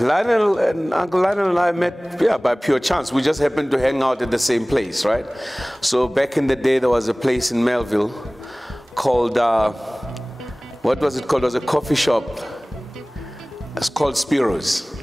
Lionel and Uncle Lionel and I met, yeah, by pure chance. We just happened to hang out at the same place, right? So back in the day, there was a place in Melville called, uh, what was it called? It was a coffee shop. It's called Spiro's.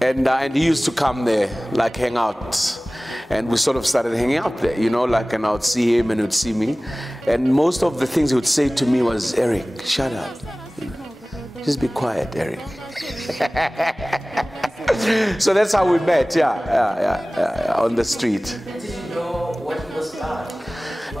And, uh, and he used to come there, like hang out. And we sort of started hanging out there, you know, like, and I would see him and he would see me. And most of the things he would say to me was, Eric, shut up. Just be quiet, Eric. so that's how we met, yeah, yeah, yeah, yeah, on the street.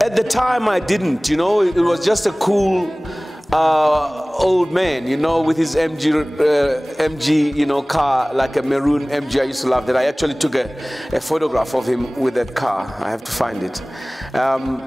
At the time, I didn't, you know, it was just a cool uh, old man, you know, with his MG, uh, MG, you know, car, like a maroon MG. I used to love that. I actually took a, a photograph of him with that car. I have to find it. Um,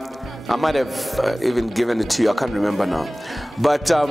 I might have uh, even given it to you. I can't remember now. But um,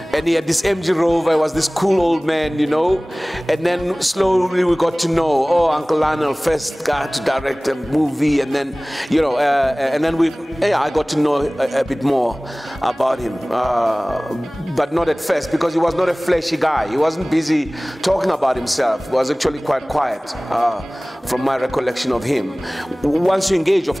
and he had this MG Rover. He was this cool old man, you know. And then slowly we got to know, oh, Uncle Lionel first got to direct a movie, and then, you know, uh, and then we, yeah, I got to know a, a bit more about him, uh, but not at first because he was not a flashy guy. He wasn't busy talking about himself. He was actually quite quiet, uh, from my recollection of him. Once you engage, of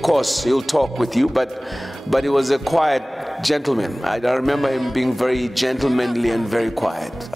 course, he'll talk with you, but, but he was a quiet gentleman. I, I remember him being very gentlemanly and very quiet.